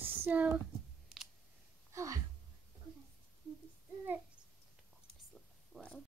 So